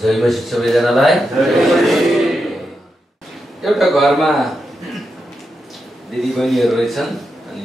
जय सबैजनालाई एउटा घरमा दिदी बहिनीहरू रहेछन् अनि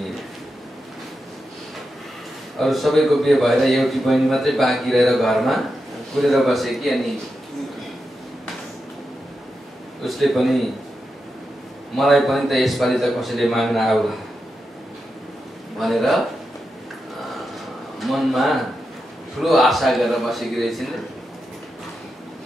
अरू सबैको बिहे भएर एउटी बहिनी मात्रै बाँकी रहेर घरमा कुरेर बसेकी अनि उसले पनि मलाई पनि त यसपालि त कसैले माग्न आउला भनेर मनमा ठुलो आशा गरेर बसेकी रहेछन्।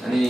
अनि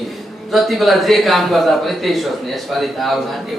जति बेला जे काम गर्दा पनि त्यही सोच्ने यसपालि त आउला नि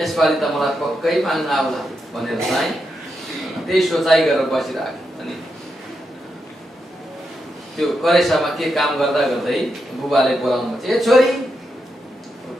यसपालि त मलाई पक्कै माग्न आउला भनेर चाहिँ त्यही सोचाइ गरेर बसिरहेको अनि त्यो करेसामा के काम गर्दा गर्दै बुबाले बोलाउनु ए छोरी!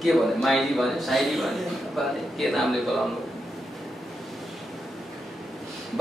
के भन्यो? माइली भन्यो साइली भन्यो बाले के नामले बोलाउनु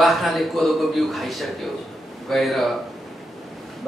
बाख्राले कोदोको बिउ खाइसक्यो गएर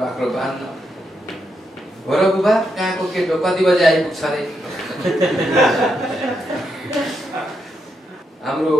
बाख्रो बाँध्न। हो र बुबा कहाँको केटो कति बजी आइपुग्छ अरे हाम्रो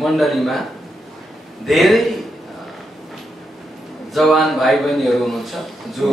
मण्डलीमा धेरै जवान भाइ बहिनीहरू हुनुहुन्छ जो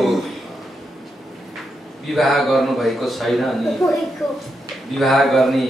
विवाह गर्नुभएको छैन अनि विवाह गर्ने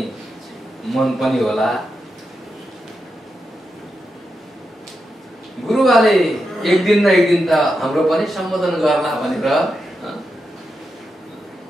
मन पनि होला। गुरुबाले एक दिन न एक दिन त हाम्रो पनि सम्बोधन गर्ला भनेर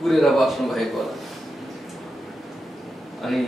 कुरेर बस्नु भएको होला। अनि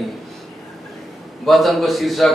वचनको शीर्षक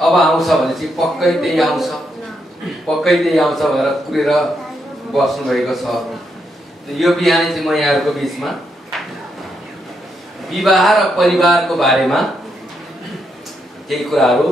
अब आउँछ भनेपछि पक्कै त्यही आउँछ। पक्कै त्यही आउँछ भनेर कुरेर बस्नु भएको छ। यो बिहान चाहिँ म यहाँहरूको बिचमा विवाह र परिवारको बारेमा केही कुराहरू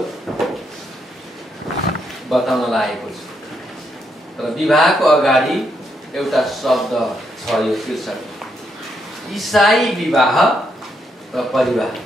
बताउन लागेको छु। र विवाहको अगाडि एउटा शब्द छ यो शीर्षक इसाई विवाह र परिवार।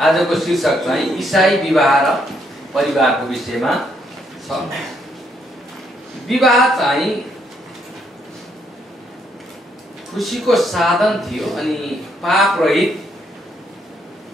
आजको शीर्षक चाहिँ इसाई विवाह र परिवारको विषयमा छ। विवाह चाहिँ खुसीको साधन थियो अनि पाप रहित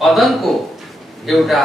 अदनको एउटा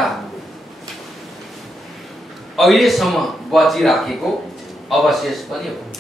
अहिलेसम्म बचिराखेको अवशेष पनि हो।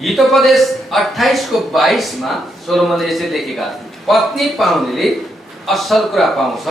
हितोपदेश अठाइसको बाइसमा सोलोमनले यसरी लेखेका पत्नी पाउनेले असल कुरा पाउँछ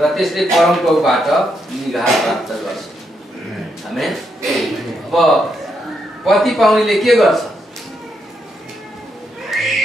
र त्यसले परमप्रभुबाट निगाह प्राप्त गर्छ। आमेन। अब पति पाउनेले के गर्छ?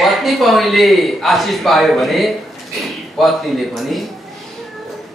पत्नी पाउनेले आशिष पायो भने पत्नीले पनि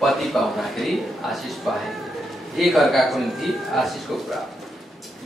पति पाउँदाखेरि आशिष पाए। एक अर्काको निम्ति आशिषको प्राप्त।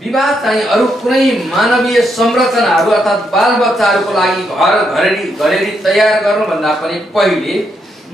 विवाह चाहिँ अरू कुनै मानवीय संरचनाहरू अर्थात् बालबच्चाहरूको लागि घर घरेडी घरेडी तयार गर्नुभन्दा पनि पहिले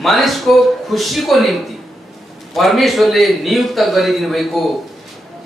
मानिसको खुसीको निम्ति परमेश्वरले नियुक्त गरिदिनु भएको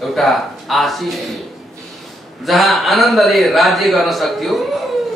एउटा आशिष थियो जहाँ आनन्दले राज्य गर्न सक्थ्यो।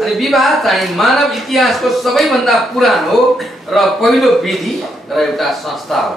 अनि विवाह चाहिँ मानव इतिहासको सबैभन्दा पुरानो र पहिलो विधि र एउटा संस्था हो।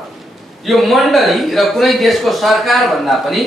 यो मण्डली र कुनै देशको सरकार भन्दा पनि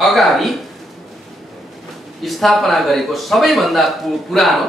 अगाडि स्थापना गरेको सबैभन्दा पुरानो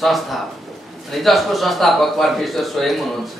संस्था हो। अनि जसको संस्थापक परमेश्वर स्वयं हुनुहुन्छ।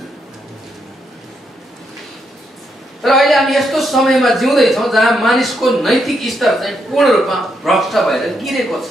तर अहिले हामी यस्तो समयमा जिउँदैछौँ जहाँ मानिसको नैतिक स्तर चाहिँ पूर्ण रूपमा भ्रष्ट भएर गिरेको छ।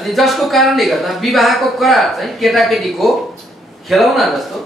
अनि जसको कारणले गर्दा विवाहको करार चाहिँ केटाकेटीको खेलौना जस्तो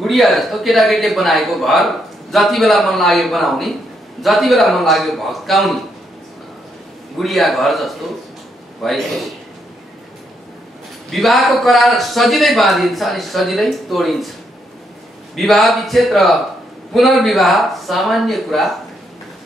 गुडिया जस्तो केटाकेटीले बनाएको घर जति बेला मन लाग्यो बनाउने जति बेला मन लाग्यो भत्काउने। गुडिया घर जस्तो भएको। विवाहको करार सजिलै बाँधिन्छ अनि सजिलै तोडिन्छ। विवाह विच्छेद र पुनर्विवाह सामान्य कुरा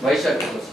भइसकेको छ।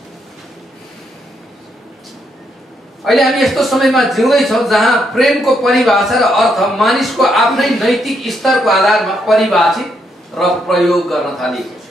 अहिले हामी यस्तो समयमा जिउँदैछौँ जहाँ प्रेमको परिभाषा र अर्थ मानिसको आफ्नै नैतिक स्तरको आधारमा परिभाषित र प्रयोग गर्न थालिएको छ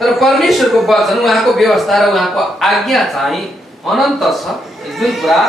तर परमेश्वरको वचन उहाँको व्यवस्था र उहाँको आज्ञा चाहिँ अनन्त छ। जुन कुरा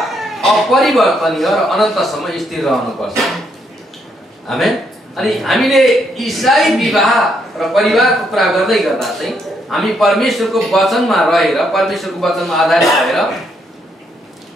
अपरिवर्तनीय र अनन्तसम्म स्थिर रहनुपर्छ। आमेन? अनि हामीले इसाई विवाह र परिवारको कुरा गर्दै गर्दा चाहिँ हामी परमेश्वरको वचनमा रहेर परमेश्वरको वचनमा आधारित भएर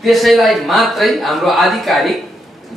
त्यसैलाई मात्रै हाम्रो आधिकारिक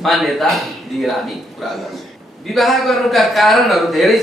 मान्यता दिएर हामी कुरा गर्छौँ। विवाह गर्नुका कारणहरू धेरै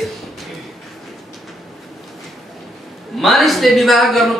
मानिसले विवाह गर्नु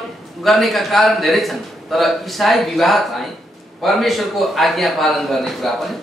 गर्नेका कारण धेरै छन् तर इसाई विवाह चाहिँ परमेश्वरको आज्ञा पालन गर्ने कुरा पनि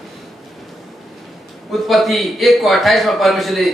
उत्पत्ति एकको अठाइसमा परमेश्वरले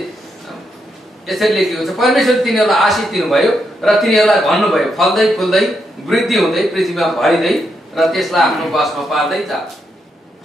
यसरी लेखेको छ परमेश्वरले तिनीहरूलाई आशिष दिनुभयो र तिनीहरूलाई भन्नुभयो फल्दै फुल्दै वृद्धि हुँदै पृथ्वीमा भरिँदै र त्यसलाई आफ्नो बसमा पार्दै जा।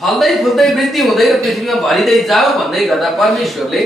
फल्दै फुल्दै वृद्धि हुँदै र पृथ्वीमा भरिँदै जाऊ भन्दै गर्दा परमेश्वरले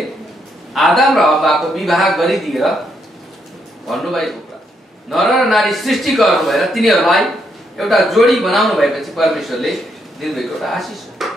आदाम र हब्बाको विवाह गरिदिएर भन्नुभएको नर र नारी सृष्टि गर्नु भएर तिनीहरूलाई एउटा जोडी बनाउनु भएपछि परमेश्वरले दिनुभएको एउटा आशिष हो।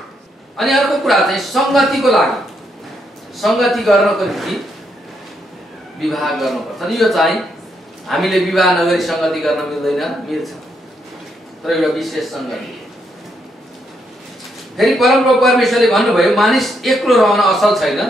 अनि अर्को कुरा चाहिँ सङ्गतिको लागि। सङ्गति गर्नको निम्ति विवाह गर्नुपर्छ। अनि यो चाहिँ हामीले विवाह नगरी सङ्गति गर्न मिल्दैन मिल्छ। तर एउटा विशेष सङ्गति। फेरि परमप्रभु परमेश्वरले भन्नुभयो मानिस एक्लो रहन असल छैन।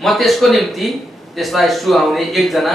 म त्यसको निम्ति त्यसलाई सुहाउने एकजना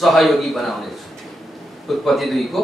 सहयोगी बनाउने उत्पत्ति दुईको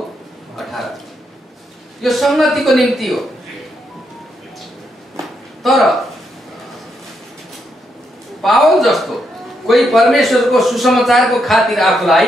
अठार। यो सङ्गतिको निम्ति हो। तर पावल जस्तो कोही परमेश्वरको सुसमाचारको खातिर आफूलाई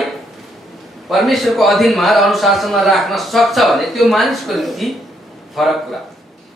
परमेश्वरको अधीनमा र अनुशासनमा राख्न सक्छ भने त्यो मानिसको निम्ति फरक कुरा।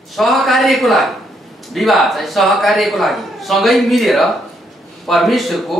सहकार्यको लागि विवाह चाहिँ सहकार्यको लागि सँगै मिलेर परमेश्वरको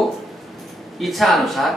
इच्छा अनुसार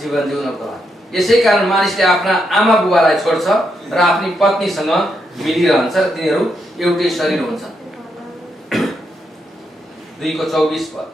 जीवन जिउनको लागि। यसै कारण मानिसले आफ्ना आमा बुबालाई छोड्छ र आफ्नी पत्नीसँग मिलिरहन्छ र तिनीहरू एउटै शरीर हुन्छन् दुईको चौबिस पद।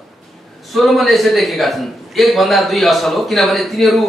सोलोमनले यसरी लेखेका छन् एकभन्दा दुई असल हो किनभने तिनीहरू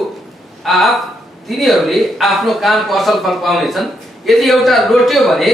आफ तिनीहरूले आफ्नो कामको असल फल पाउनेछन्। यदि एउटा लोट्यो भने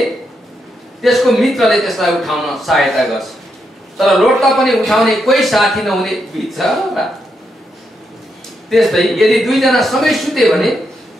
त्यसको मित्रले त्यसलाई उठाउन सहायता गर्छ। तर लोट्दा पनि उठाउने कोही साथी नहुने र त्यस्तै यदि दुईजना सँगै सुते भने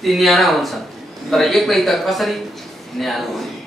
ती न्याना हुन्छन्। तर एक्लै त कसरी न्यानो हुने?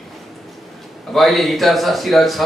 अब अहिले हिटर छ सिरक छ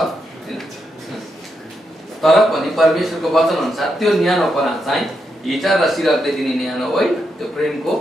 तर पनि परमेश्वरको वचन अनुसार त्यो न्यानोपना चाहिँ हिटर र सिरकले दिने न्यानो होइन? त्यो प्रेमको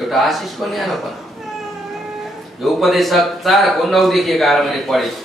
एउटा आशिषको न्यानोपना यो उपदेशक चारको नौदेखि एघार मैले पढेको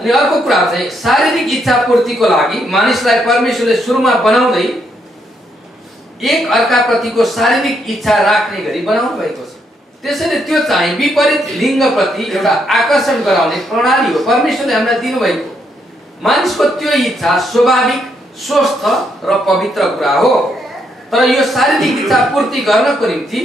अनि अर्को कुरा चाहिँ शारीरिक इच्छा पूर्तिको लागि मानिसलाई परमेश्वरले सुरुमा बनाउँदै एक अर्काप्रतिको शारीरिक इच्छा राख्ने गरी बनाउनु भएको छ। त्यसैले त्यो चाहिँ विपरीत लिङ्गप्रति एउटा आकर्षण गराउने प्रणाली हो। परमेश्वरले हामीलाई दिनुभएको मानिसको त्यो इच्छा स्वाभाविक स्वस्थ र पवित्र कुरा हो। तर यो शारीरिक इच्छा पूर्ति गर्नको निम्ति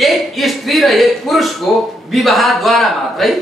एक स्त्री र एक पुरुषको विवाहद्वारा मात्रै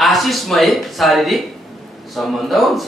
आशिषमय शारीरिक सम्बन्ध हुन्छ।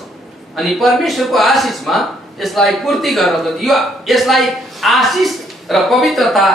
अनि परमेश्वरको आशिषमा यसलाई पूर्ति गर्नको यो यसलाई आशिष र पवित्रता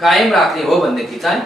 कायम राख्ने हो भनेदेखि चाहिँ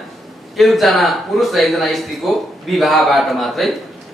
एकजना पुरुष र एकजना स्त्रीको विवाहबाट मात्रै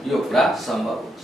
यो कुरा सम्भव हुन्छ।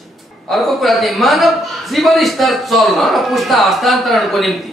अर्को कुरा चाहिँ मानव जीवन स्तर चल्न र पुस्ता हस्तान्तरणको निम्ति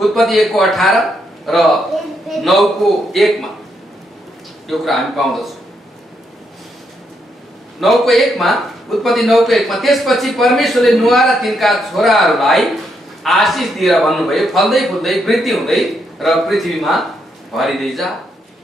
उत्पत्ति एकको अठार र नौको एकमा यो कुरा हामी पाउँदछौँ। नौको एकमा उत्पत्ति नौको एकमा त्यसपछि परमेश्वरले नुहा र तिनका छोराहरूलाई आशिष दिएर भन्नुभयो फल्दै फुल्दै वृद्धि हुँदै र पृथ्वीमा भरिँदै जा।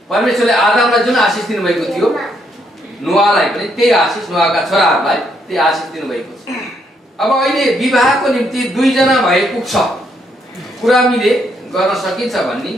परमेश्वरले आदमलाई जुन आशिष दिनुभएको थियो नुहालाई पनि त्यही आशिष नुहाका छोराहरूलाई त्यही आशिष दिनुभएको छ। अब अहिले विवाहको निम्ति दुईजना भए पुग्छ कुरा मिले गर्न सकिन्छ भन्ने।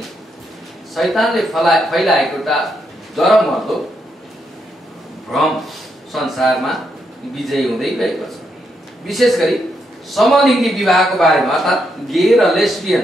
शैतानले फला फैलाएको एउटा जरमर्दो भ्रम। संसारमा विजयी हुँदै गएको छ। विशेष गरी समलिङ्गी विवाहको बारेमा अर्थात् गे र लेस्बियन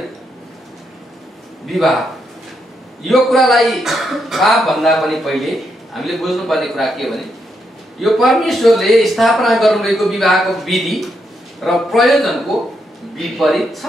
विवाह। यो कुरालाई पापभन्दा पनि पहिले हामीले बुझ्नुपर्ने कुरा के भने यो परमेश्वरले स्थापना गर्नुभएको विवाहको विधि र प्रयोजनको विपरीत छ।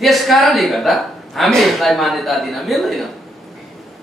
त्यस कारणले गर्दा हामीले यसलाई मान्यता दिन मिल्दैन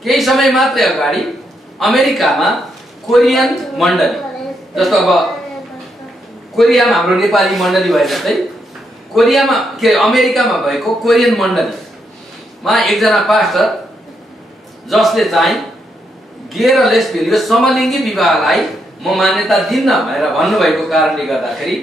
केही समय मात्रै अगाडि अमेरिकामा कोरियन मण्डली। जस्तो अब कोरियामा हाम्रो नेपाली मण्डली भए जस्तै कोरियामा के अमेरिकामा भएको कोरियन मण्डलीमा एकजना पास्टर जसले चाहिँ गे र लेस्बियन यो समलिङ्गी विवाहलाई म मान्यता दिन्न भनेर भन्नुभएको कारणले गर्दाखेरि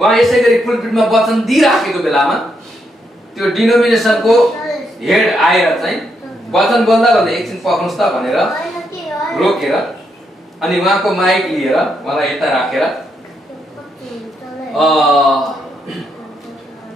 उहाँ यसै गरी पुलपिटमा वचन दिइराखेको बेलामा त्यो डिनोमिनेसनको हेड आएर चाहिँ वचन बोल्दा भन्दा एकछिन पक्नुहोस् त भनेर रोकेर अनि उहाँको माइक लिएर उहाँलाई यता राखेर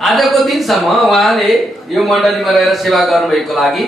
आजको दिनसम्म उहाँले यो मण्डलीमा रहेर सेवा गर्नुभएको लागि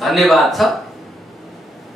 धन्यवाद छ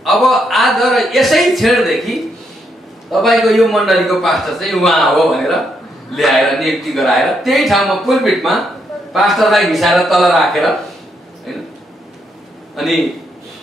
अब आज र यसै क्षणदेखि तपाईँको यो मण्डलीको पास्टर चाहिँ उहाँ हो भनेर ल्याएर नियुक्ति गराएर त्यही ठाउँमा पुलपिटमा पास्टरलाई घिसाएर तल राखेर होइन अनि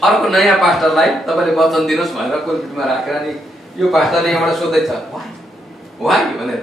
अर्को नयाँ पास्टरलाई तपाईँले वचन दिनुहोस् भनेर पुलपिटमा राखेर अनि यो पास्टरले यहाँबाट सोध्दैछ वाइ वाइ भनेर।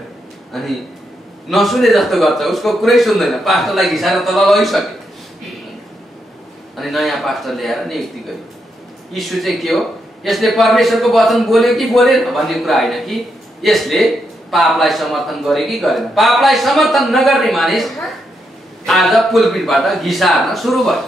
अनि नसुने जस्तो गर्छ उसको कुरै सुन्दैन पास्टरलाई घिसाएर तल लगिसके अनि नयाँ पास्टर ल्याएर नियुक्ति गर्यो। इस्यु चाहिँ के हो? यसले परमेश्वरको वचन बोल्यो कि बोलेन भन्ने कुरा होइन कि यसले पापलाई समर्थन गर्यो कि गरेन। पापलाई समर्थन नगर्ने मानिस आज पुलपिटबाट घिसार्न सुरु भयो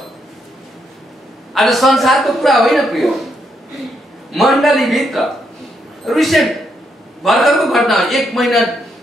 आज संसारको कुरा होइन प्रिय। मण्डलीभित्र रिसेन्ट भर्खरको घटना एक महिना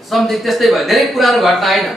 समथिङ त्यस्तै भयो। धेरै पुरानो घटना होइन।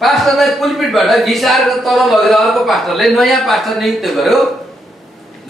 पास्टरलाई पुलपिटबाट घिसाएर तल लगेर अर्को पास्टरले नयाँ पास्टर नियुक्त गर्यो।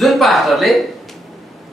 जुन पास्टरले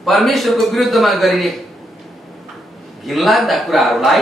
परमेश्वरको विरुद्धमा गरिने घिनलाग्दा कुराहरूलाई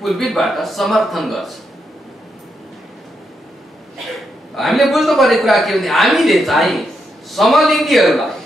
पुलपिटबाट समर्थन गर्छ। हामीले बुझ्नुपर्ने कुरा के भने हामीले चाहिँ समलिङ्गीहरूलाई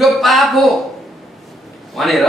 यो पाप हो भनेर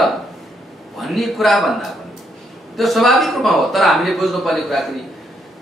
भन्ने कुरा भन्दा पनि। त्यो स्वाभाविक रूपमा हो तर हामीले बुझ्नुपर्ने कुरा पनि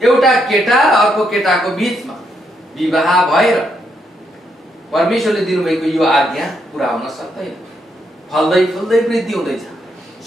एउटा केटा र अर्को केटाको बिचमा विवाह भएर परमेश्वरले दिनुभएको यो आज्ञा पुरा हुन सक्दैन। फल्दै फुल्दै वृद्धि हुँदैछ।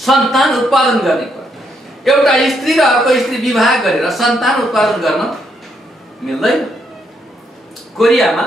सन्तान उत्पादन गर्ने कुरा। एउटा स्त्री र अर्को स्त्री विवाह गरेर सन्तान उत्पादन गर्न मिल्दैन। कोरियामा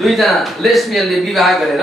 दुईजना लेस्बियनले विवाह गरेर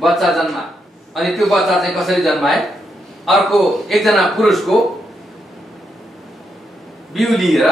बच्चा जन्मा। अनि त्यो बच्चा चाहिँ कसरी जन्माए अर्को एकजना पुरुषको बिउ लिएर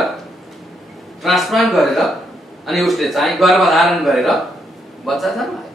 ट्रान्सप्लान्ट गरेर अनि उसले चाहिँ गर्भधारण गरेर बच्चा जन्माए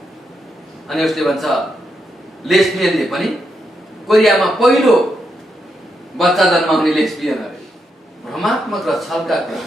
अनि उसले भन्छ लेस्बियनले पनि कोरियामा पहिलो बच्चा जन्माउने लेस्बियन अरे भ्रमात्मक र छलका कुरा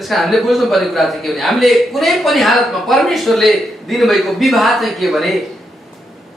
त्यस कारण हामीले बुझ्नुपर्ने कुरा चाहिँ के भने हामीले कुनै पनि हालतमा परमेश्वरले दिनुभएको विवाह चाहिँ के भने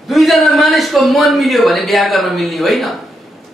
दुईजना मानिसको मन मिल्यो भने बिहा गर्न मिल्ने होइन।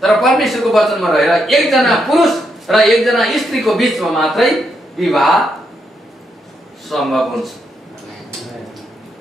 तर परमेश्वरको वचनमा रहेर एकजना पुरुष र एकजना स्त्रीको बिचमा मात्रै विवाह सम्भव हुन्छ।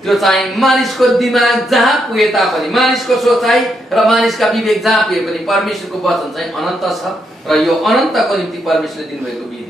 त्यो चाहिँ मानिसको दिमाग जहाँ पुगे तापनि मानिसको सोचाइ र मानिसका विवेक जहाँ पुगे पनि परमेश्वरको वचन चाहिँ अनन्त छ। र यो अनन्तको निम्ति परमेश्वरले दिनुभएको विधि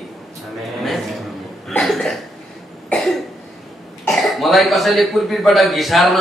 मलाई कसैले पुलपिटबाट घिसार्न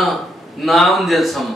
नआउन्जेलसम्म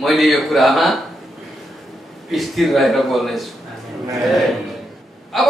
मैले यो कुरामा स्थिर रहेर बोल्नेछु। अब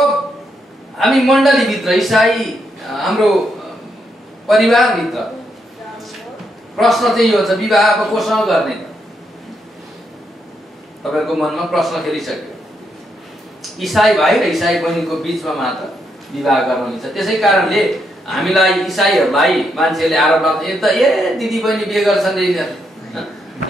हामी मण्डलीभित्र इसाई हाम्रो परिवारभित्र प्रश्न चाहिँ यो हुन्छ विवाह अब कोसँग गर्ने? तपाईँहरूको मनमा प्रश्न खेलिसक्यो। इसाई भाइ र इसाई बहिनीको बिचमा मात्र विवाह गर्न मिल्छ त्यसै कारणले हामीलाई इसाईहरूलाई मान्छेले आरोप लाग्छ ए त ए दिदी बहिनी बिहे गर्छन् यिनीहरू।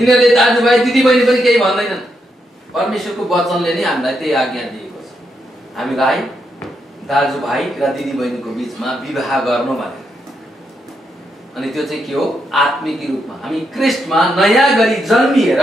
यिनीहरूले दाजुभाइ दिदी बहिनी पनि केही भन्दैनन्। परमेश्वरको वचनले नै हामीलाई त्यही आज्ञा दिएको छ। हामीलाई दाजुभाइ र दिदी बहिनीको बिचमा विवाह गर्नु भनेर अनि त्यो चाहिँ के हो? आत्मिक रूपमा। हामी क्रिस्टमा नयाँ गरी जन्मिएर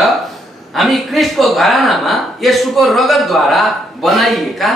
हामी क्रिस्टको घरानामा यसुको रगतद्वारा बनाइएका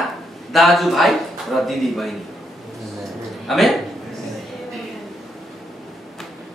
दाजुभाइ र दिदी बहिनी हामी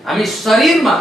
हामी शरीरमा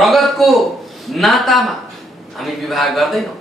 रगतको नातामा हामी विवाह गर्दैनौँ।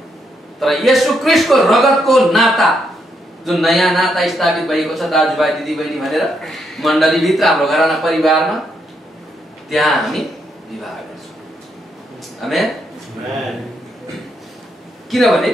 तर यसु क्रिस्टको रगतको नाता जुन नयाँ नाता स्थापित भएको छ दाजुभाइ दिदी बहिनी भनेर मण्डलीभित्र हाम्रो घराना परिवारमा त्यहाँ हामी विवाह गर्छौँ। हामी किनभने?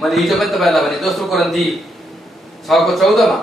मैले हिजो पनि तपाईँलाई भने दोस्रो कोरन्ती छको चौधमा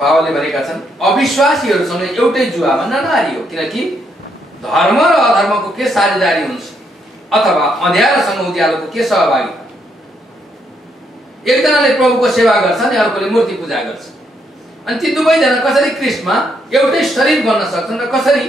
पावलले भनेका छन् अविश्वासीहरूसँग एउटै जुवामा ननारी हो किनकि धर्म र अधर्मको के साझेदारी हुन्छ? अथवा अँध्यारोसँग उज्यालोको के सहभागी? एकजनाले प्रभुको सेवा गर्छ अनि अर्कोले मूर्ति पूजा गर्छ। अनि ती दुवैजना कसरी क्रिस्टमा एउटै शरीर बन्न सक्छन् र कसरी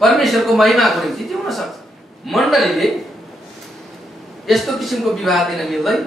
परमेश्वरको महिमाको निम्ति जिउन सक्छ मण्डलीले यस्तो किसिमको विवाह दिन मिल्दैन।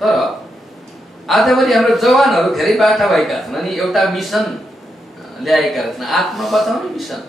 तर आजभरि हाम्रो जवानहरू धेरै बाठा भएका छन् अनि एउटा मिसन ल्याएका छन् आत्मा बचाउने मिसन।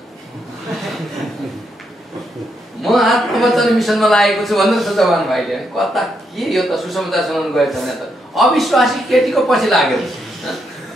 म आत्मा बचाउने मिसनमा लागेको छु भन्नु छ जवान भाइले। कता के यो त सुसमाचार सुनाउनु गएछ भने त। अविश्वासी केटीको पछि लाग्यो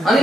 अनि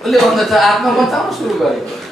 उसले भन्दछ आत्मा बचाउन सुरु गरेको।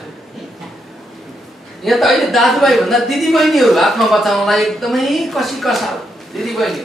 यहाँ त अहिले दाजुभाइ भन्दा दिदीबहिनीहरू आत्मा बचाउनलाई एकदमै कसी कसाल दिदीबहिनी।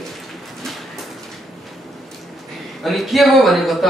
अनि के भयो भनेको त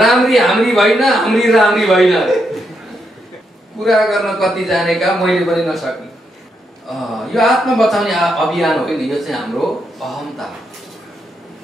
राम्री हाम्री भइन हाम्री राम्री भइन कुरा गर्न कति जानेका मैले पनि नसक्ने यो आत्मा बचाउने अभियान हो नि यो चाहिँ हाम्रो अहमता हो।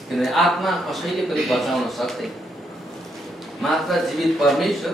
किनभने आत्मा कसैले पनि बचाउन सक्दैन। मात्र जीवित परमेश्वर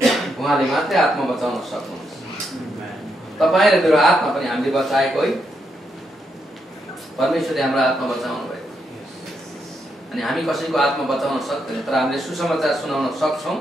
उहाँले मात्रै आत्मा बचाउन सक्नुहुन्छ। तपाईँ र मेरो आत्मा पनि हामीले बचाएको है। परमेश्वरले हाम्रो आत्मा बचाउनु भयो। अनि हामी कसैको आत्मा बचाउन सक्दैन तर हामीले सुसमाचार सुनाउन सक्छौँ।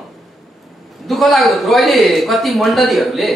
दुःख लाग्दो अहिले कति मण्डलीहरूले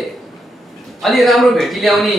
अलि राम्रो भेटी ल्याउने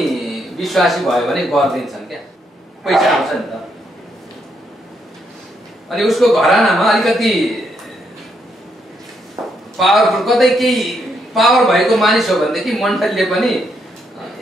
विश्वासी भयो भने गरिदिन्छन् क्या। पैसा आउँछ नि त। अनि उसको घरानामा अलिकति पावरफुल कतै केही पावर भएको मानिस हो भनेदेखि मण्डलीले पनि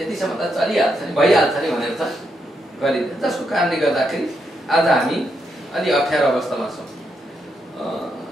यतिसम्म त चलिहाल्छ नि भइहाल्छ नि भनेर त गरिदिन्छ। जसको कारणले गर्दाखेरि आज हामी अलि अप्ठ्यारो अवस्थामा छौँ।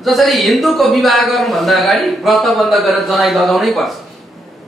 जसरी हिन्दूको विवाह गर्नुभन्दा अगाडि व्रत बन्द गरेर जनाइ लगाउनै पर्छ।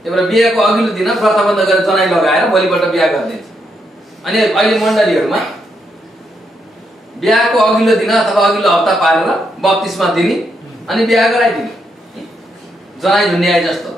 त्यही भएर बिहाको अघिल्लो दिन व्रत बन्द गरेर जनाइ लगाएर भोलिपल्ट बिहा गरिदिन्छ। अनि अहिले मण्डलीहरूमा बिहाको अघिल्लो दिन अथवा अघिल्लो हप्ता पारेर बत्तिसमा दिने अनि बिहा गराइदिने। जनाइ झुन्ड्याए जस्तो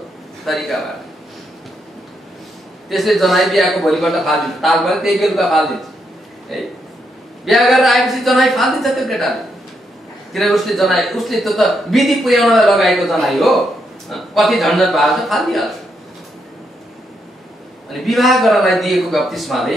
तरिकाबाट। त्यसले जनाइ बिहाको भोलिपल्ट फालिदिन्छ। ताल पनि त्यही बेलुका फालिदिन्छ। है? बिहा गरेर आएपछि जनाइ फालिदिन्छ त्यो केटाले। किनभने उसले जनाइ उसले त्यो त विधि पुर्याउनलाई लगाएको जनाइ हो। कति झन्झट भएको छ फालिदिइहाल्छ। अनि विवाह गर्नलाई दिएको बत्तिसमाले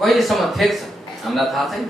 कहिलेसम्म ठेक्छ हामीलाई थाहा छैन।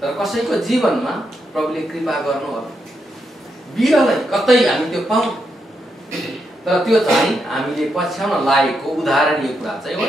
तर कसैको जीवनमा प्रभुले कृपा गर्नु होला बिरलै कतै हामी त्यो पाउँ। तर त्यो चाहिँ हामीले पछ्याउन लागेको उदाहरणीय कुरा चाहिँ हो।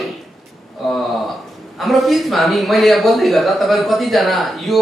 हाम्रो बिचमा हामी मैले यहाँ बोल्दै गर्दा तपाईँहरू कतिजना यो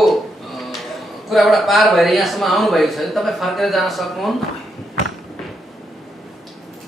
कुराबाट पार भएर यहाँसम्म आउनुभएको छ भने तपाईँ फर्केर जान सक्नुहुन्न।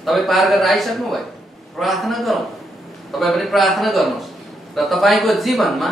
तपाईँ पार गरेर आइसक्नु भयो। प्रार्थना गरौँ। तपाईँ पनि प्रार्थना गर्नुहोस्। र तपाईँको जीवनमा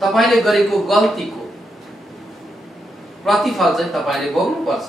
तपाईँले गरेको गल्तीको प्रतिफल चाहिँ तपाईँले भोग्नुपर्छ।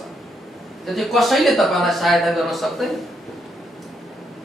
त्यो चाहिँ कसैले तपाईँलाई सहायता गर्न सक्दैन।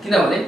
किनभने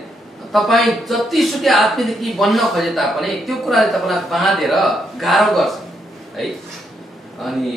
तपाईँ जतिसुकै आत्मीदेखि बन्न खोजे तापनि त्यो कुराले तपाईँलाई बाँधेर गाह्रो गर्छ है? अनि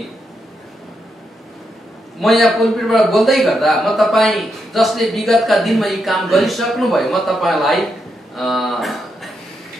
म यहाँ पुलपिटबाट बोल्दै गर्दा म तपाईँ जसले विगतका दिनमा यी काम गरिसक्नुभयो म तपाईँलाई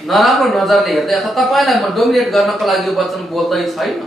नराम्रो नजरले हेर्दै अथवा तपाईँलाई म डोमिनेट गर्नको लागि यो वचन बोल्दै छैन।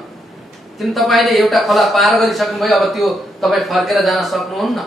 किन तपाईँले एउटा खोला पार गरिसक्नुभयो अब त्यो तपाईँ फर्केर जान सक्नुहुन्न।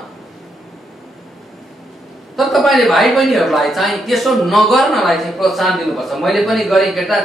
तर तपाईँले भाइ बहिनीहरूलाई चाहिँ त्यसो नगर्नलाई चाहिँ प्रोत्साहन दिनुपर्छ। मैले पनि गरेँ केटा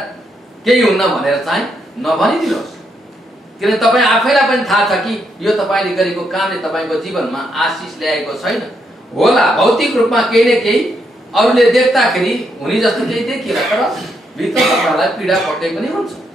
केही हुन्न भनेर चाहिँ नभनिदिनुहोस्। किनभने तपाईँ आफैलाई पनि थाहा छ कि यो तपाईँले गरेको कामले तपाईँको जीवनमा आशिष ल्याएको छैन। होला भौतिक रूपमा केही न केही अरूले देख्दाखेरि हुने जस्तो केही देखिएला तर भित्र तपाईँलाई पीडा पक्कै पनि हुन्छ।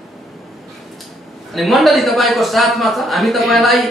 अनि मण्डली तपाईँको साथमा छ हामी तपाईँलाई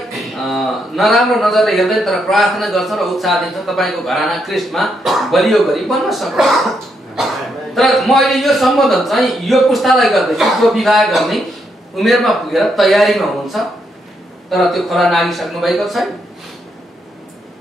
नराम्रो नजरले हेर्दै तर प्रार्थना गर्छौँ र उत्साह दिन्छौँ तपाईँको घराना क्रिस्टमा बलियो गरी बन्न सक्छ। तर म अहिले यो सम्बोधन चाहिँ यो पुस्तालाई गर्दैछु जो विवाह गर्ने उमेरमा पुगेर तयारीमा हुनुहुन्छ तर त्यो खोला नागिसक्नु भएको छैन।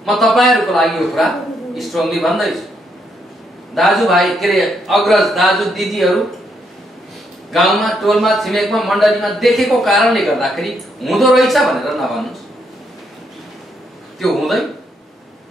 म तपाईँहरूको लागि यो कुरा स्ट्रङली भन्दैछु। दाजुभाइ के अरे अग्रज दाजु दिदीहरू गाउँमा टोलमा छिमेकमा मण्डलीमा देखेको कारणले गर्दाखेरि हुँदो रहेछ भनेर नभन्नुहोस्। त्यो हुँदैन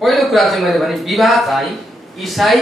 पहिलो कुरा चाहिँ मैले भने विवाह चाहिँ इसाई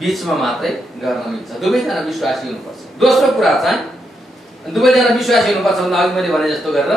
बिचमा मात्रै गर्न मिल्छ। दुवैजना विश्वासी हुनुपर्छ। दोस्रो कुरा चाहिँ दुवैजना विश्वासी हुनुपर्छ भन्दा अघि मैले भने जस्तो गरेर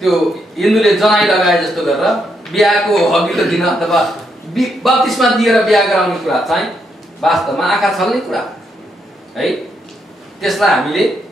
त्यो हिन्दूले जनाइ लगाए जस्तो गरेर बिहाको अघिल्लो दिन अथवा बत्तिसमा दिएर बिहा गराउने कुरा चाहिँ वास्तवमा आँखा छल्ने कुरा हो। त्यसलाई हामीले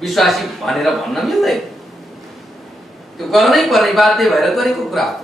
विश्वासी भनेर भन्न मिल्दैन। त्यो गर्नै पर्ने बाध्य भएर गरेको कुरा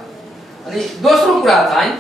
अनि दोस्रो कुरा चाहिँ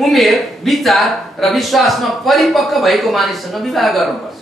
उमेर विचार र विश्वासमा परिपक्व भएको मानिससँग विवाह गर्नुपर्छ।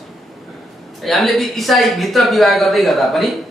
हामीले वि- इसाई भित्र विवाह गर्दै गर्दा पनि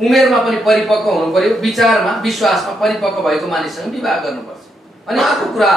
उमेरमा पनि परिपक्व हुनु पर्यो विचारमा विश्वासमा परिपक्व भएको मानिससँग विवाह गर्नुपर्छ। अनि अर्को कुरा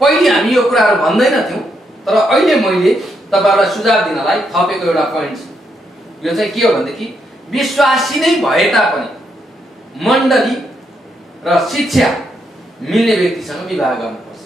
पहिले हामी यो कुराहरू भन्दैनथ्यौँ तर अहिले मैले तपाईँहरूलाई सुझाव दिनलाई थपेको एउटा पोइन्ट छ। यो चाहिँ के हो भनेदेखि विश्वासी नै भए तापनि मण्डली र शिक्षा मिल्ने व्यक्तिसँग विवाह गर्नुपर्छ।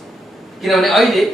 किनभने अहिले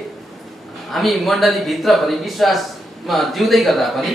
हामी मण्डलीभित्र पनि विश्वासमा जिउँदै गर्दा पनि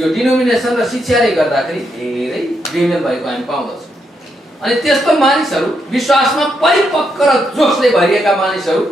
यो डिनोमिनेसन र शिक्षाले गर्दाखेरि धेरै बेमेल भएको हामी पाउँदछौँ। अनि त्यस्तो मानिसहरू विश्वासमा परिपक्व र जोसले भरिएका मानिसहरू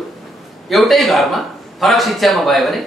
एउटै घरमा फरक शिक्षामा भयो भने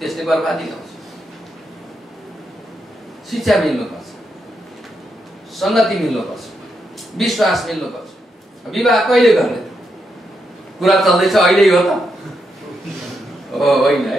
त्यसले बर्बादी ल्याउँछ शिक्षा मिल्नुपर्छ सङ्गति मिल्नुपर्छ विश्वास मिल्नुपर्छ विवाह कहिले गर्ने? कुरा चल्दैछ अहिले हो त। होइन है।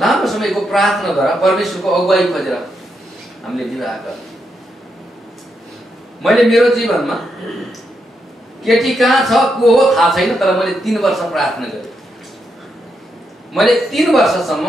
लामो समयको प्रार्थनाद्वारा परमेश्वरको अगुवाई खोजेर हामीले विवाह गर्ने मैले मेरो जीवनमा केटी कहाँ छ को हो थाहा छैन तर मैले तिन वर्ष प्रार्थना गरेँ। मैले तिन वर्षसम्म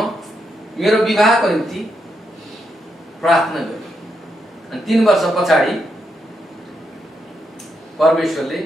मेरो विवाहको निम्ति प्रार्थना गरेँ। अनि तिन वर्ष पछाडि परमेश्वरले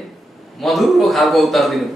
मधुरो खालको उत्तर दिनु।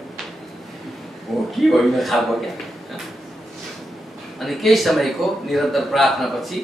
हो कि होइन खालको क्या? अनि केही समयको निरन्तर प्रार्थनापछि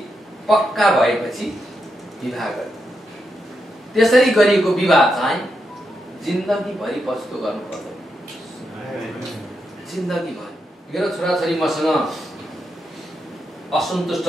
पक्का भएपछि विवाह गरे। त्यसरी गरिएको विवाह चाहिँ जिन्दगीभरि पछुतो गर्नु पर्दैन जिन्दगीभरि। मेरो छोराछोरी मसँग असन्तुष्ट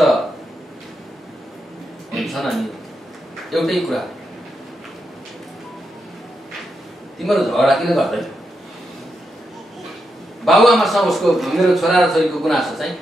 हुन्छन् अनि एउटै कुरा तिमीहरू झगडा किन गर्दैन बाबुआमासँग उसको मेरो छोरा र छोरीको गुनासो चाहिँ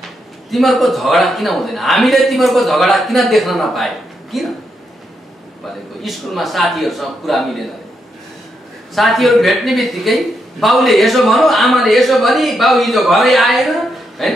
तिमीहरूको झगडा किन हुँदैन हामीले तिमीहरूको झगडा किन देख्न नपाए किन भनेको स्कुलमा साथीहरूसँग कुरा मिलेन साथीहरू भेट्ने बित्तिकै बाउले यसो भनौँ आमाले यसो भने बाउ हिजो घरै आएन होइन?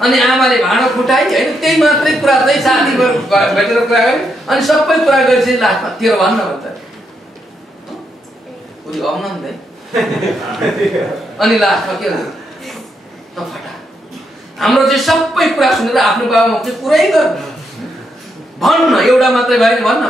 अनि आमाले भाँडो फुटाइ होइन? त्यही मात्रै कुरा चाहिँ साथी भेटेर कुरा गरे अनि सबै कुरा गरेपछि लास्टमा तेरो भन्न भन्छ। उसले आउन अनि लास्टमा के हुन्छ? त फटा। हाम्रो चाहिँ सबै कुरा सुनेर आफ्नो बाबामा चाहिँ पुरै गर्नु भन्न एउटा मात्रै भयो भन्न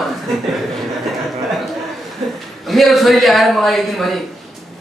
मेरो छोरीले आएर मलाई एक दिन भने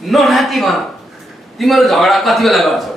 नढाँटी भन तिमीहरू झगडा कति बेला गर्छौ?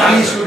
हामी स्कुल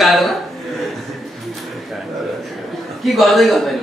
के गर्दै गर्दैन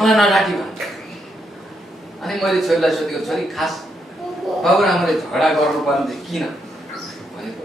मलाई नढाँटी भन अनि मैले छोरीलाई सोधेको छोरी खास बाबु मैले झगडा गर्नुपर्ने चाहिँ किन? भनेको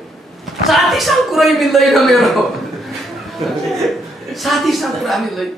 साथीसँग कुरै मिल्दैन मेरो। साथीसँग कुरा मिल्दैन।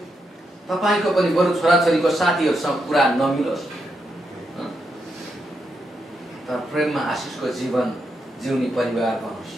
तपाईँको पनि बरु छोराछोरीको साथीहरूसँग कुरा नमिलोस्। तर प्रेममा आशिषको जीवन जिउने परिवार बनोस्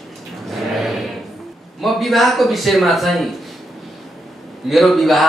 म विवाहको विषयमा चाहिँ मेरो विवाह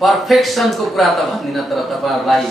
पर्फेक्सनको कुरा त भन्दिनँ तर तपाईँहरूलाई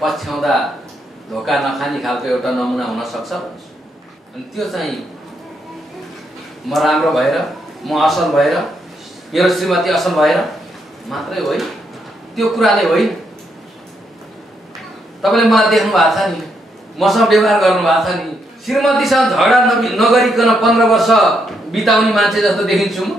पछ्याउँदा धोका नखाने खालको एउटा नमुना हुनसक्छ भन्नुहोस् अनि त्यो चाहिँ म राम्रो भएर म असल भएर मेरो श्रीमती असल भएर मात्रै होइन। त्यो कुराले होइन। तपाईँले मलाई देख्नु भएको छ नि। मसँग व्यवहार गर्नु भएको छ नि। श्रीमतीसँग झगडा नगरिकन पन्ध्र वर्ष बिताउने मान्छे जस्तो देखिन्छु म।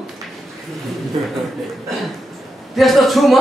त्यस्तो छु म।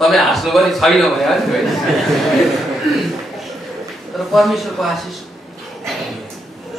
तपाईँ हाँस्नु पनि छैन भने तर परमेश्वरको आशिष।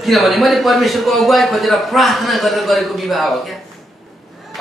किनभने मैले परमेश्वरको अगुवाई खोजेर प्रार्थना गरेर गरेको विवाह हो क्या।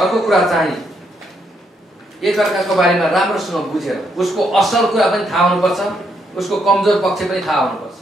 अर्को कुरा चाहिँ एकअर्काको बारेमा राम्रोसँग बुझेर उसको असल कुरा पनि थाहा हुनुपर्छ उसको कमजोर पक्ष पनि थाहा हुनुपर्छ।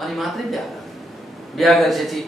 अनि मात्रै बिहा गर बिहा गरेपछि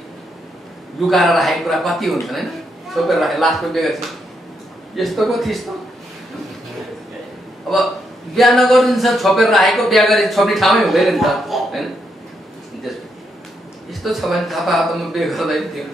लुकाएर राखेको कुरा कति हुन्छन् होइन? छोपेर राखे लास्टमा बिहा गरेपछि। यस्तो पो थिस् त अब बिहा नगरिदिन्छ छोपेर राखेको बिहा गरेर छोप्ने ठाउँमै हुँदैन नि त होइन? यस्तो छ भने थापा हातमा बिहे गर्दैन थियो।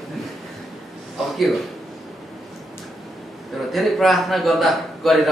अब के हो? तर धेरै प्रार्थना गर्दा गरेर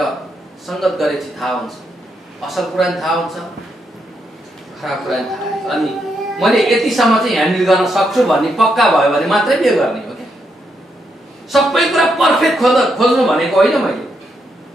सङ्गत गरेपछि थाहा हुन्छ। असल कुरा पनि थाहा हुन्छ खराब कुरा पनि थाहा हुन्छ। अनि मैले यतिसम्म चाहिँ ह्यान्डल गर्न सक्छु भन्ने पक्का भयो भने मात्रै बिहे गर्ने हो क्या। सबै कुरा पर्फेक्ट खोज्दा खोज्नु भनेको होइन मैले।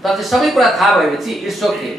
तर चाहिँ सबै कुरा थाहा भएपछि इट्स ओके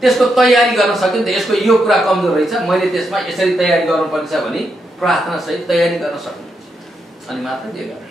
त्यसको तयारी गर्न सक्यो नि त यसको यो कुरा कमजोर रहेछ मैले त्यसमा यसरी तयारी गर्नुपर्छ भने प्रार्थनासहित तयारी गर्न सक्नुहुन्छ अनि मात्रै बिहे गरेर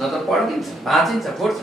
नत्र पड्किन्छ भाँचिन्छ फोड्छ।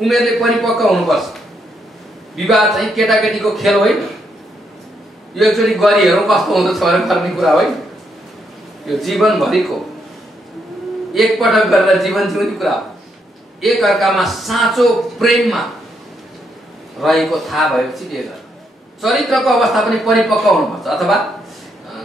उमेरले परिपक्व हुनुपर्छ। विवाह चाहिँ केटाकेटीको खेल होइन। यो एकचोटि गरी हेरौँ कस्तो हुँदछ भनेर गर्ने कुरा होइन। यो जीवनभरिको एकपटक गरेर जीवन जिउने कुरा हो। एकअर्कामा साँचो प्रेममा रहेको थाहा भएपछि बिहे गर चरित्रको अवस्था पनि परिपक्व हुनुपर्छ अथवा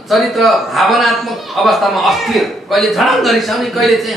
चरित्र भावनात्मक अवस्थामा अस्थिर। कहिले झडङ गरिसाउने कहिले चाहिँ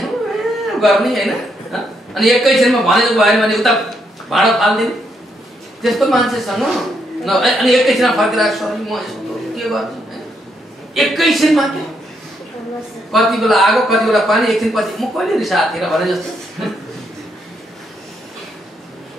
गर्ने होइन? अनि एकैछिनमा भनेको भएन भने उता भाँडा फालिदिने। त्यस्तो मान्छेसँग। न अनि एकैछिनमा फर्किरहेको सरी म यस्तो के गर्छु? एकैछिनमा के? कति बेला आगो कति बेला पानी एकछिन पछि म कहिले थिएन भने जस्तो।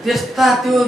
त्यस्ता त्यो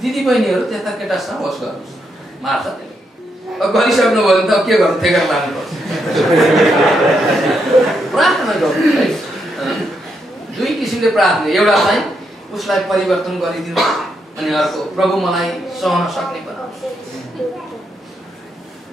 दिदी बहिनीहरू त्यस्ता केटासँग होस् गर्नुहोस् मार्छ गरिसक्नु भयो भने त के गर्नु ठेकेर लानुपर्छ प्रार्थना गर्नु दुई किसिमले प्रार्थना एउटा चाहिँ उसलाई परिवर्तन गरिदिनु अनि अर्को प्रभु मलाई सहन सक्ने बनाउनु।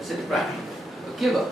यसरी प्रार्थना। के गर्नु?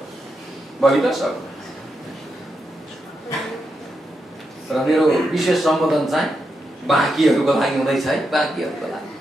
भइ सक्नु मेरो विशेष सम्बोधन चाहिँ बाँकीहरूको लागि हुँदैछ है बाँकीहरूको लागि।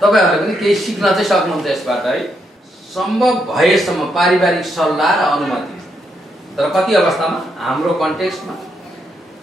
तपाईँहरूले पनि केही सिक्न चाहिँ सक्नुहुन्छ यसबाट है? सम्भव भएसम्म पारिवारिक सल्लाह र अनुमति। तर कति अवस्थामा? हाम्रो कन्टेक्स्टमा।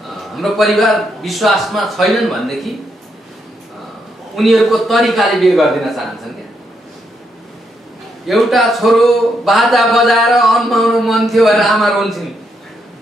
हाम्रो परिवार विश्वासमा छैनन् भनेदेखि उनीहरूको तरिकाले बिहे गरिदिन चाहन्छन् क्या। एउटा छोरो बाजा बजाएर अन्माउनु मन थियो भनेर आमा रोन्छन्।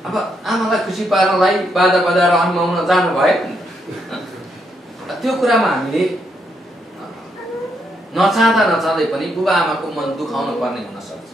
अब आमालाई खुसी पार्नलाई बाजा बजाएर अन्माउन जानु भयो नि त। त्यो कुरामा हामीले नचाहँदा नचाहँदै पनि बुबा आमाको मन दुखाउनु पर्ने हुन सक्छ?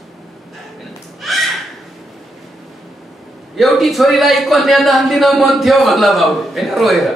एउटी छोरीलाई कन्यादान दिन मन थियो भन्ला बाबु होइन? रोएर।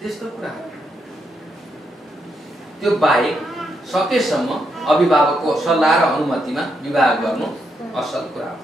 त्यस्तो कुरा। त्यो बाहेक सकेसम्म अभिभावकको सल्लाह र अनुमतिमा विवाह गर्नु असल कुरा हो।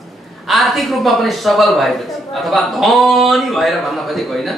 आर्थिक रूपमा पनि सबल भएपछि अथवा धनी भएर भन्न खोजेको होइन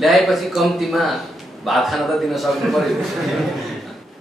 ल्याएपछि कम्तीमा भात खान त दिन सक्नु पर्यो।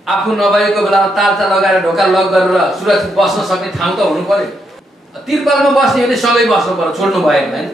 आफू नभएको बेलामा तालचा लगाएर ढोका लक गरेर सुरक्षित बस्न सक्ने ठाउँ त हुनु पर्यो तिरपालमा बस्ने भने सँगै बस्नु पर्यो छोड्नु भएन होइन।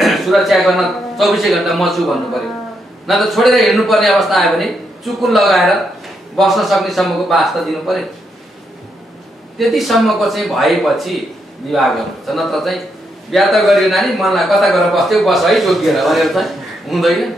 सुरक्षा गर्न चौबिसै घन्टा मचु भन्नु पर्यो न त छोडेर हिँड्नु पर्ने अवस्था आयो भने चुकुल लगाएर बस्न सक्ने सम्मको त दिनु पर्यो त्यतिसम्मको चाहिँ भएपछि विवाह गर्नुपर्छ नत्र चाहिँ बिहा त गरियो नानी मनलाई कता गएर बस्थ्यौ बस है जोगिएर। भनेर चाहिँ हुँदैन।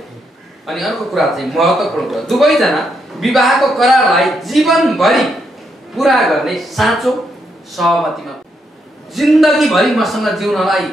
अनि अर्को कुरा चाहिँ महत्त्वपूर्ण कुरा दुवैजना विवाहको करारलाई जीवनभरि पुरा गर्ने साँचो सहमतिमा जिन्दगीभरि मसँग जिउनलाई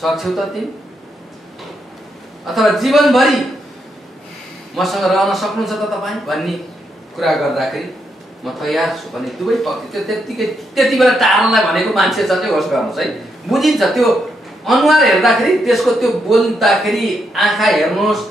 सक्छौ त तिमी? अथवा जीवनभरि मसँग रहन सक्नुहुन्छ त तपाईँ? भन्ने कुरा गर्दाखेरि म तयार छु भने दुवै पक्ष त्यो त्यत्तिकै त्यति बेला टार्नलाई भनेको मान्छे त्यो होस् गर्नुहोस् है। बुझिन्छ त्यो अनुहार हेर्दाखेरि त्यसको त्यो बोल्दाखेरि आँखा हेर्नुहोस्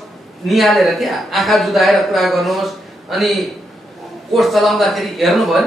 निहालेर क्या आँखा जुदाएर कुरा गर्नुहोस् अनि कोर्स चलाउँदाखेरि हेर्नुभयो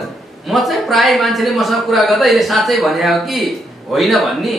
म चाहिँ प्राय मान्छेले मसँग कुरा गर्दा यसले साँच्चै भने हो कि होइन भन्ने।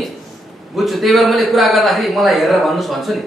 बुझ्छु त्यही भएर मैले कुरा गर्दाखेरि मलाई हेरेर भन्नुहोस् भन्छु नि।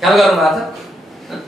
ख्याल गर्नु भएको छ?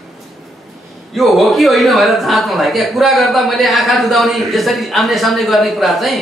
यो हो कि होइन भनेर जाँच्नलाई क्या। कुरा गर्दा मैले आँखा जुदाउने यसरी आम्ने सामने गर्ने कुरा चाहिँ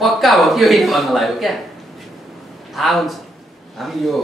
पक्का हो कि होइन भन्नलाई हो क्या? थाहा हुन्छ। हामी यो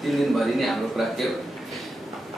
तिन दिनभरि नै हाम्रो कुरा के हो?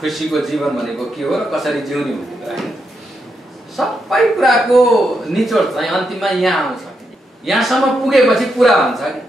खुसीको जीवन भनेको के हो र कसरी जिउने भन्ने कुरा होइन? सबै कुराको निचोड चाहिँ अन्तिममा यहाँ आउँछ। यहाँसम्म पुगेपछि पुरा हुन्छ कि?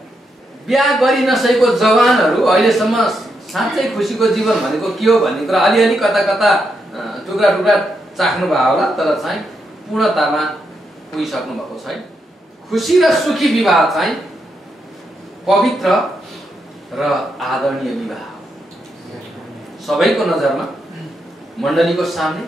बिहा गरि नसकेको जवानहरू अहिलेसम्म साँच्चै खुसीको जीवन भनेको के हो भन्ने कुरा अलिअलि कता कता टुक्रा टुक्रा चाख्नु भयो होला तर चाहिँ पूर्णतामा पुगिसक्नु भएको छैन। खुसी र सुखी विवाह चाहिँ पवित्र र आदरणीय विवाह सबैको नजरमा मण्डलीको सामने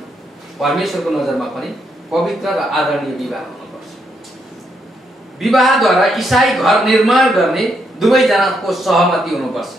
परमेश्वरको नजरमा पनि पवित्र र आदरणीय विवाह हुनुपर्छ। विवाहद्वारा इसाई घर निर्माण गर्ने दुवैजनाको सहमति हुनुपर्छ।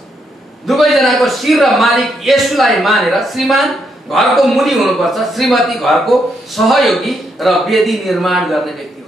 दुवैजनाको शिर र मालिक यसुलाई मानेर श्रीमान घरको मुनि हुनुपर्छ। श्रीमती घरको सहयोगी र वेदी निर्माण गर्ने व्यक्ति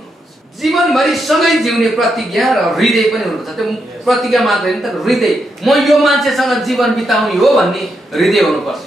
जीवनभरि सँगै जिउने प्रतिज्ञा र हृदय पनि हुनुपर्छ। त्यो प्रतिज्ञा मात्र होइन तर हृदय। म यो मान्छेसँग जीवन बिताउने हो भन्ने हृदय हुनुपर्छ।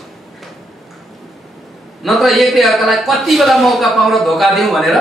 नत्र एकले अर्कालाई कति बेला मौका पाउन धोका दिउँ भनेर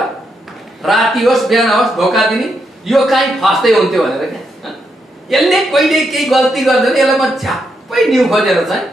राति होस् बिहान होस् धोका दिने यो काहीँ फस्दै हुन्थ्यो भनेर क्या? यसले कहिले केही गल्ती गर्दैन यसलाई म झ्याप्पै न्यु खोजेर चाहिँ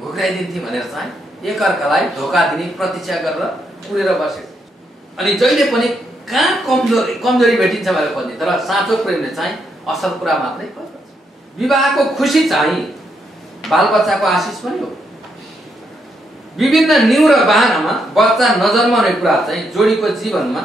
घुक्राइदिन्थेँ भनेर चाहिँ एकअर्कालाई धोका दिने प्रतीक्षा गरेर उडेर बसेको। अनि जहिले पनि कहाँ कमजोरी कमजोरी भेटिन्छ भनेर खोज्ने तर साँचो प्रेमले चाहिँ असल कुरा मात्रै खोज्दछ विवाहको खुसी चाहिँ बालबच्चाको आशिष पनि हो। विभिन्न न्यु र बाहनामा बच्चा नजन्माउने कुरा चाहिँ जोडीको जीवनमा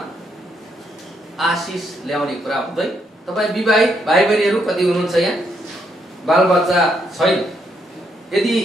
आशिष ल्याउने कुरा हुँदै तपाईँ विवाहित भाइ बहिनीहरू कति हुनुहुन्छ यहाँ? बालबच्चा छैन। यदि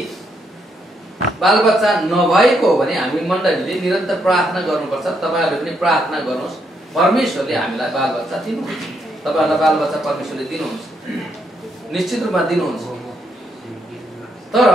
बालबच्चा नभएको हो भने हामी मण्डलीले निरन्तर प्रार्थना गर्नुपर्छ। तपाईँहरूले पनि प्रार्थना गर्नुहोस्। परमेश्वरले हामीलाई बालबच्चा दिनुहुन्छ। तपाईँहरूलाई बालबच्चा परमेश्वरले दिनुहुन्छ। निश्चित रूपमा दिनुहुन्छ। तर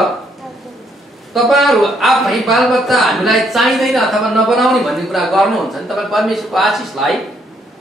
तपाईँहरू आफै बालबच्चा हामीलाई चाहिँदैन अथवा नबनाउने भन्ने कुरा गर्नुहुन्छ भने तपाईँ परमेश्वरको आशिषलाई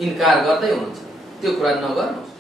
इन्कार गर्दै हुनुहुन्छ। त्यो कुरा नगर्नुहोस्।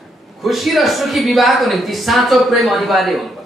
खुसी र सुखी विवाहको निम्ति साँचो प्रेम अनिवार्य हुनुपर्छ।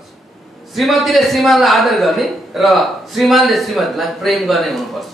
श्रीमतीले श्रीमानलाई आदर गर्ने र श्रीमानले श्रीमतीलाई प्रेम गर्ने हुनुपर्छ।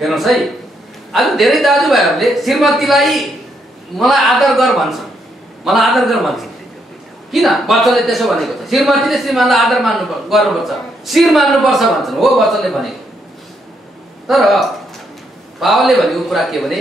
हेर्नुहोस् है। आज धेरै दाजुभाइहरूले श्रीमतीलाई मलाई आदर गर भन्छ। मलाई आदर गर भन्छ। किन? बच्चाले त्यसो भनेको छ। श्रीमतीले श्रीमानलाई आदर मान्नु पर्छ गर्नुपर्छ। शिर मान्नुपर्छ भन्छन्। हो बच्चाले भनेको। तर बाबाले भनेको कुरा के भने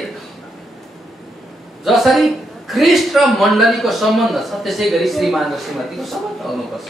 जसरी ख्रिस्ट र मण्डलीको सम्बन्ध छ त्यसै गरी श्रीमान र श्रीमतीको सम्बन्ध हुनुपर्छ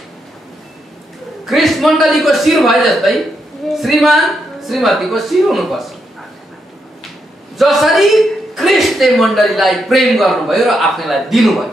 ख्रिस्ट मण्डलीको शिर भए जस्तै श्रीमान श्रीमतीको शिर हुनुपर्छ। जसरी ख्रिस्टले मण्डलीलाई प्रेम गर्नुभयो र आफैलाई दिनुभयो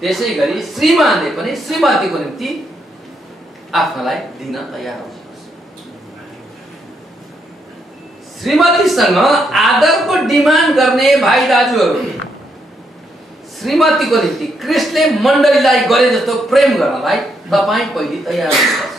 त्यसै गरी श्रीमानले पनि श्रीमतीको निम्ति आफ्नालाई दिन तयार हुनुपर्छ। श्रीमतीसँग आदरको डिमान्ड गर्ने भाइ दाजुहरू श्रीमतीको निम्ति कृष्णले मण्डलीलाई गरे जस्तो प्रेम गर्नलाई तपाईँ पहिले तयार हुनुपर्छ।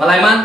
मलाई मान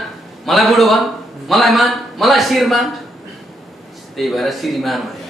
मलाई बुढो भन मलाई मान मलाई शिरमान त्यही भएर श्रीमान भने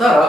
तर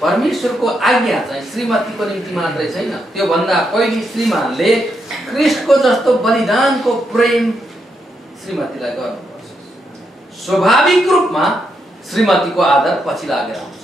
परमेश्वरको आज्ञा चाहिँ श्रीमतीको निम्ति मात्रै छैन। त्योभन्दा पहिले श्रीमानले क्रिस्टको जस्तो बलिदानको प्रेम श्रीमतीलाई गर्नुपर्छ। स्वाभाविक रूपमा श्रीमतीको आदर पछि लागेर आउँछ।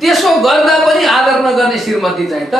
त्यसो गर्दा पनि आदर नगर्ने श्रीमती चाहिँ त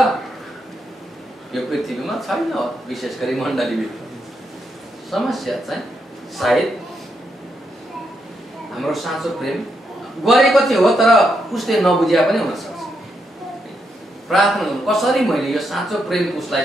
यो पृथ्वीमा छैन विशेष गरी मण्डलीभित्र। समस्या चाहिँ सायद हाम्रो साँचो प्रेम गरेको चाहिँ हो तर उसले नबुझ्या पनि हुनसक्छ प्रार्थना कसरी मैले यो साँचो प्रेम उसलाई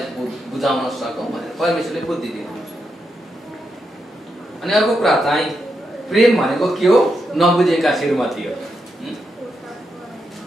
बुझाउन सकौँ भनेर परमेश्वरले बुद्धि दिनुहुन्छ। अनि अर्को कुरा चाहिँ प्रेम भनेको के हो? नबुझेका श्रीमती हो?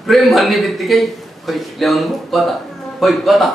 प्रेम भन्ने बित्तिकै खोइ ल्याउनु कता? खोइ कता?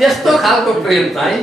यस्तो खालको प्रेम चाहिँ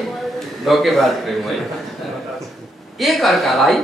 धोकेबाज प्रेम होइन एक अर्कालाई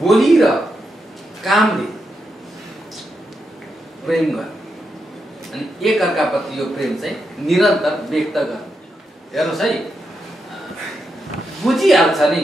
बोली र कामले प्रेम गर अनि एक अर्काप्रति यो प्रेम चाहिँ निरन्तर व्यक्त गर हेर्नुहोस् है। बुझिहाल्छ नि।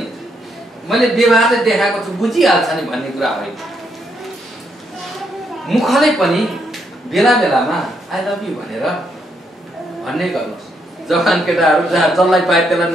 मैले व्यवहारले देखाएको छु बुझिहाल्छ नि भन्ने कुरा होइन। मुखले पनि बेला बेलामा आई लभ यु भनेर भन्ने गर्नुहोस्। जवान केटाहरू जहाँ जसलाई पाए त्यसलाई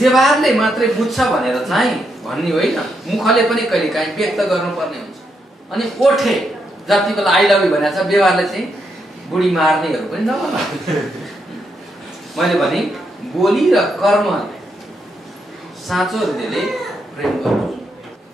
व्यवहारले मात्रै बुझ्छ भनेर चाहिँ भन्ने होइन। मुखले पनि कहिले काहीँ व्यक्त गर्नुपर्ने हुन्छ। अनि ओठे जति बेला आई लभ यु भनेको छ व्यवहारले चाहिँ बुढी मार्नेहरू पनि नभन्नु मैले भने बोली र कर्म साँचो हृदयले प्रेम गर्नु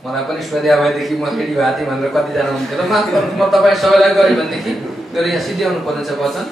मलाई पनि सोध्या भएदेखि म केटी भएको थिएँ भनेर कतिजना हुन्थ्यो र माफ म तपाईँ सबैलाई गरेँ भनेदेखि मेरो यहाँ सिद्ध्याउनु पर्ने छ वचन।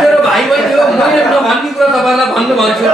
मेरो भाइ बहिनी हो मैले नभन्ने कुरा तपाईँलाई भन्नु भन्छु।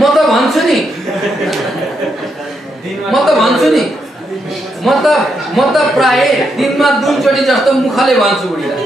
म त भन्छु नि। म त भन्छु नि। म त म त प्राय दिनमा दुईचोटि जस्तो मुखले भन्छु बुढीलाई।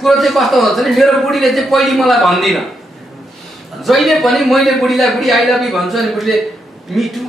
कुरो चाहिँ कस्तो हुन्छ भने मेरो बुढीले चाहिँ पहिले मलाई भन्दिनँ। जहिले पनि मैले बुढीलाई बुढी आई लभ यु भन्छु अनि बुढीले मिठो।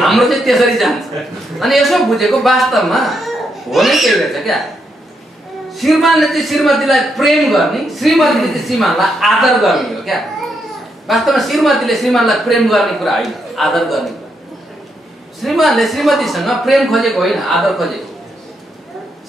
हाम्रो चाहिँ त्यसरी जान्छ। अनि यसो बुझेको वास्तवमा हो नै त्यही रहेछ क्या? श्रीमानले चाहिँ श्रीमतीलाई प्रेम गर्ने श्रीमतीले चाहिँ श्रीमानलाई आदर गर्ने हो क्या? वास्तवमा श्रीमतीले श्रीमानलाई प्रेम गर्ने कुरा होइन आदर गर्ने कुरा। श्रीमानले श्रीमतीसँग प्रेम खोजेको होइन आदर खोजेको।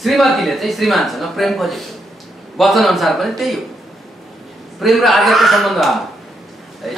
श्रीमतीले चाहिँ श्रीमानसँग प्रेम खोजेको वचन अनुसार पनि त्यही हो। प्रेम र आदरको सम्बन्ध हाम्रो। है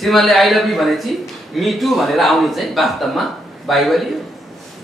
श्रीमानले आई लभ यु भनेपछि मिटु भनेर आउने चाहिँ वास्तवमा बाइबली हो।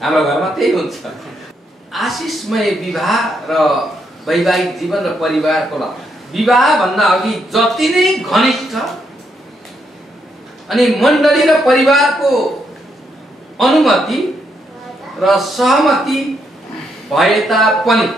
हाम्रो घरमा त्यही हुन्छ। आशिषमय विवाह र वैवाहिक जीवन र परिवारको लागि विवाहभन्दा अघि जति नै घनिष्ठ अनि मण्डली र परिवारको अनुमति र सहमति भए तापनि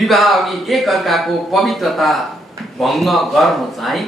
विवाह अघि एक अर्काको पवित्रता भङ्ग गर्नु चाहिँ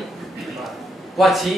पछि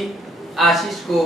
आशिषको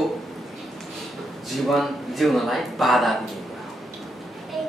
जीवन जिउनलाई बाधा दिने कुरा हो।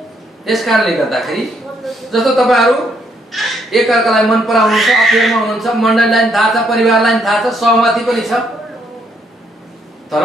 त्यस कारणले गर्दाखेरि जस्तो तपाईँहरू एकअर्कालाई मन पराउनुहुन्छ अफेयरमा हुनुहुन्छ मण्डलीलाई पनि थाहा छ परिवारलाई पनि थाहा छ सहमति पनि छ। तर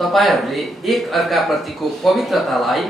तपाईँहरूले एक अर्काप्रतिको पवित्रतालाई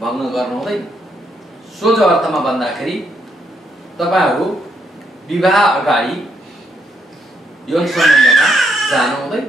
भङ्ग गर्नु हुँदैन सोझो अर्थमा भन्दाखेरि तपाईँहरू विवाह अगाडि यौन सम्बन्धमा जानु हुँदैन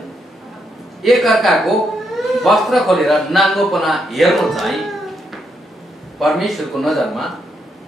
एक अर्काको वस्त्र खोलेर नाङ्गोपना हेर्नु चाहिँ परमेश्वरको नजरमा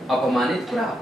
अपमानित कुरा हो।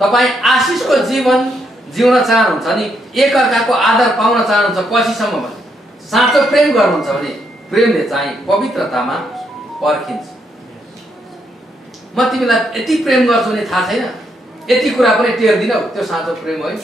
तपाईँ आशिषको जीवन जिउन चाहनुहुन्छ अनि एक अर्काको आदर पाउन चाहनुहुन्छ पछिसम्म भने साँचो प्रेम गर्नुहुन्छ भने प्रेमले चाहिँ पवित्रतामा पर्खिन्छ। म तिमीलाई यति प्रेम गर्छु भने थाहा छैन। यति कुरा पनि टेर्दिनौ त्यो साँचो प्रेम होइन।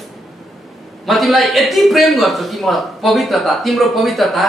म तिमीलाई यति प्रेम गर्छु कि म पवित्रता तिम्रो पवित्रता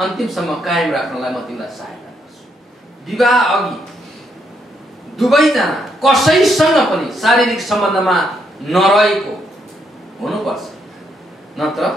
अन्तिमसम्म कायम राख्नलाई म तिमीलाई सहायता गर्छु। विवाह अघि दुवैजना कसैसँग पनि शारीरिक सम्बन्धमा नरहेको हुनुपर्छ। नत्र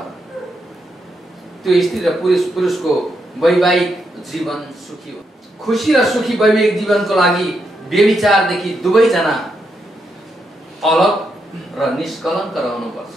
त्यो स्त्री र पुरुष पुरुषको वैवाहिक जीवन सुखी हो। खुसी र सुखी वैवाहिक जीवनको लागि व्यविचारदेखि दुवैजना अलग र निष्कलङ्क रहनुपर्छ।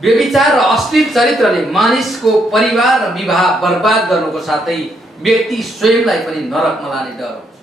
व्यविचार र अश्लील चरित्रले मानिसको परिवार र विवाह बर्बाद गर्नुको साथै व्यक्ति स्वयंलाई पनि नरकमा लाने डर हुन्छ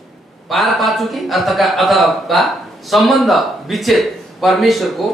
पार पाचुकी अर्थका अथवा सम्बन्ध विच्छेद परमेश्वरको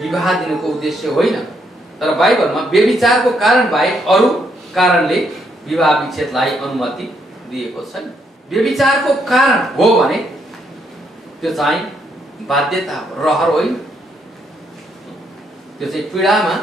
विवाह दिनुको उद्देश्य होइन। तर बाइबलमा व्यविचारको कारण बाहेक अरू कारणले विवाह विच्छेदलाई अनुमति दिएको छैन। व्यविचारको कारण हो भने त्यो चाहिँ बाध्यता रहर होइन। त्यो चाहिँ पीडामा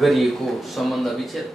गरिएको सम्बन्ध विच्छेद।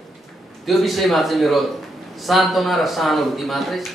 त्यो विषयमा चाहिँ मेरो सान्त्वना र सहानुभूति मात्रै छ।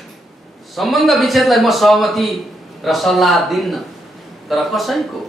सम्बन्ध विच्छेदलाई म सहमति र सल्लाह दिन्न तर कसैको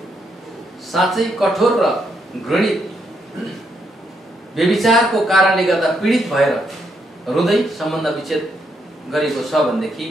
साँच्चै कठोर र घृणित व्यविचारको कारणले गर्दा पीडित भएर रुँदै सम्बन्ध विच्छेद गरेको छ भनेदेखि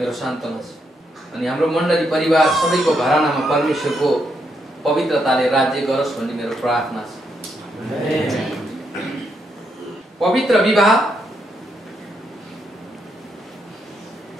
मेरो सान्त्वना छ। अनि हाम्रो मण्डली परिवार सबैको घरानामा परमेश्वरको पवित्रताले राज्य गरोस् भन्ने मेरो प्रार्थना छ। पवित्र विवाह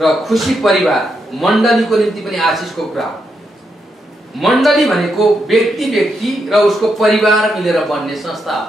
र खुसी परिवार मण्डलीको निम्ति पनि आशिषको कुरा हो। मण्डली भनेको व्यक्ति व्यक्ति र उसको परिवार मिलेर बन्ने संस्था हो।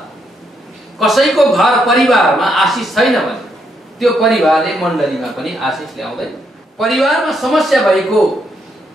कसैको घर परिवारमा आशिष छैन भने त्यो परिवारले मण्डलीमा पनि आशिष ल्याउँदैन। परिवारमा समस्या भएको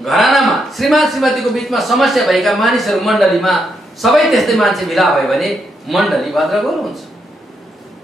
घरानामा श्रीमान श्रीमतीको बिचमा समस्या भएका मानिसहरू मण्डलीमा सबै त्यस्तै मान्छे भेला भयो भने मण्डली भद्रगोल हुन्छ।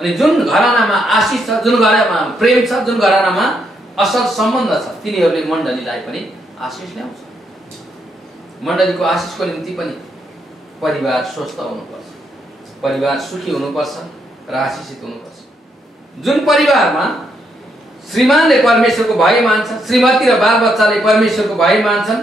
अनि जुन घरानामा आशिष छ जुन घरानामा प्रेम छ जुन घरानामा असल सम्बन्ध छ तिनीहरूले मण्डलीलाई पनि आशिष ल्याउँछ। मण्डलीको आशिषको निम्ति पनि परिवार स्वस्थ हुनुपर्छ। परिवार सुखी हुनुपर्छ र आशिषित हुनुपर्छ। जुन परिवारमा श्रीमानले परमेश्वरको भय मान्छ श्रीमती र बालबच्चाले परमेश्वरको भय मान्छन्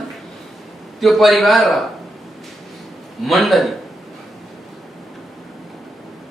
त्यो परिवार र मण्डली।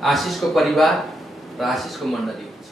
आशिषको परिवार र आशिषको मण्डली हुन्छ।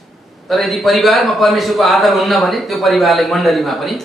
तर यदि परिवारमा परमेश्वरको आदर हुन्न भने त्यो परिवारले मण्डलीमा पनि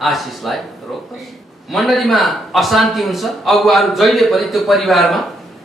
आशिषलाई रोक्छ। मण्डलीमा अशान्ति हुन्छ अगुवाहरू जहिले पनि त्यो परिवारमा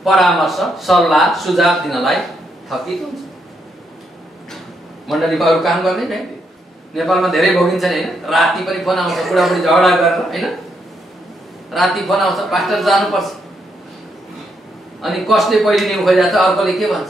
परामर्श सल्लाह सुझाव दिनलाई थपित हुन्छ। मण्डलीमा अरू काम गर्ने नै। नेपालमा धेरै भोगिन्छ नि होइन? राति पनि फोन आउँछ बुढाबुढी झगडा गरेर होइन? राति फोन आउँछ पास्टर जानुपर्छ। अनि कसले पहिले नि खोइरहेको छ अर्कोले के भन्छ?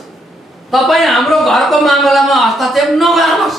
तपाईँ हाम्रो घरको मामलामा हस्तक्षेप नगर्नुहोस्।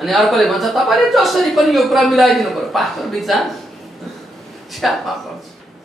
अनि अर्कोले भन्छ तपाईँले जसरी पनि यो कुरा मिलाइदिनु पर्यो पास्टर विचार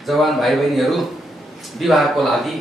जवान भाइ बहिनीहरू विवाहको लागि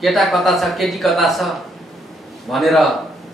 केटा कता छ केटी कता छ भनेर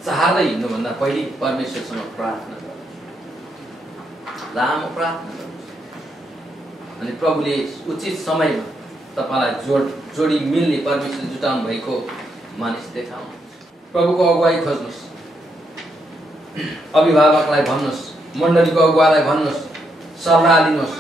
चाहँदै हिँड्नुभन्दा पहिले परमेश्वरसँग प्रार्थना गर लामो प्रार्थना गर्नुहोस् अनि प्रभुले उचित समयमा तपाईँलाई जोड जोडी मिल्ने परमेश्वर जुटाउनु भएको मानिस देखाउनु प्रभुको अगुवाई खोज्नुहोस्। अभिभावकलाई भन्नुहोस्। मण्डलीको अगुवालाई भन्नुहोस्। सल्लाह लिनुहोस्।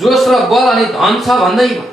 जोस र बल अनि धन छ भन्दैमा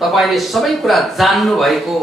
तपाईँले सबै कुरा जान्नु भएको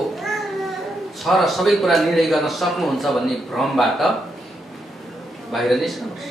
छ र सबै कुरा निर्णय गर्न सक्नुहुन्छ भन्ने भ्रमबाट बाहिर निस्कनुहोस्।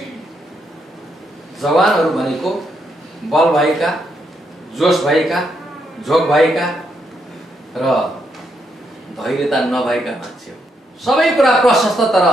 जवानहरू भनेको बल भएका जोस भएका झोक भएका र धैर्यता नभएका मान्छे हो। सबै कुरा प्रशस्त तर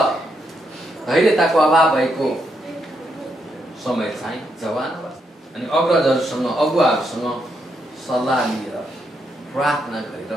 धैर्यताको अभाव भएको समय चाहिँ जवान अनि अग्रजहरूसँग अगुवाहरूसँग सल्लाह लिएर प्रार्थना गरेर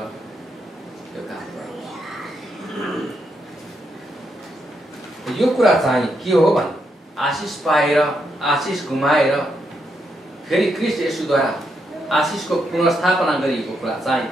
यो काम गर्नु। यो कुरा चाहिँ के हो भने आशिष पाएर आशिष गुमाएर फेरि क्रिस्ट यसुद्वारा आशिषको पुनर्स्थापना गरिएको कुरा चाहिँ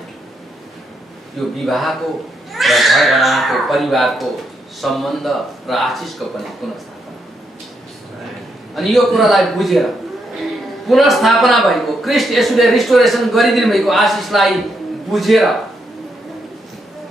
यो विवाहको र घर घराको परिवारको सम्बन्ध र आशिषको पनि पुनर्स्थापना। अनि यो कुरालाई बुझेर पुनर्स्थापना भएको क्रिस्ट यसुले रिस्टोरेसन गरिदिनु भएको आशिषलाई बुझेर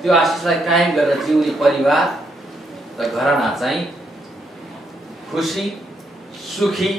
त्यो आशिषलाई कायम गरेर जिउने परिवार र घरना चाहिँ खुसी सुखी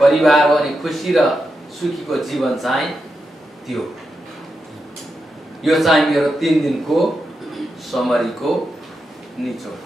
परिवार अनि खुसी र सुखीको जीवन चाहिँ त्यो। यो चाहिँ मेरो तिन दिनको समरीको निचोड।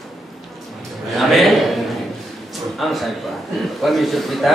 परमेश्वर पिता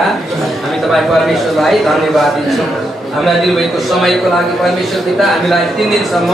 हामी तपाईँ परमेश्वरलाई धन्यवाद दिन्छौँ। हामीलाई दिनुभएको समयको लागि परमेश्वर पिता हामीलाई तिन दिनसम्म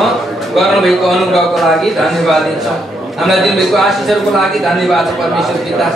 गर्नुभएको अनुग्रहको लागि धन्यवाद दिन्छौँ। हामीलाई दिनुभएको आशिषहरूको लागि धन्यवाद परमेश्वर पिता।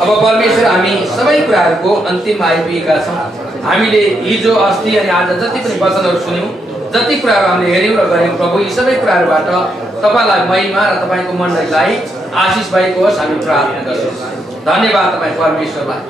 अब परमेश्वर हामी सबै कुराहरूको अन्तिम आइपुगेका छौँ। हामीले हिजो अस्ति अनि आज जति पनि वचनहरू सुन्यौँ जति कुराहरू हामीले हेऱ्यौँ र गऱ्यौँ प्रभु यी सबै कुराहरूबाट तपाईँलाई महिमा र तपाईँको मण्डलीलाई आशिष भएको होस् हामी प्रार्थना गर्छौँ। धन्यवाद तपाईँ परमेश्वरलाई।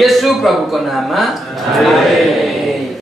यसु प्रभुको नाममा।